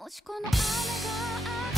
もしこの雨が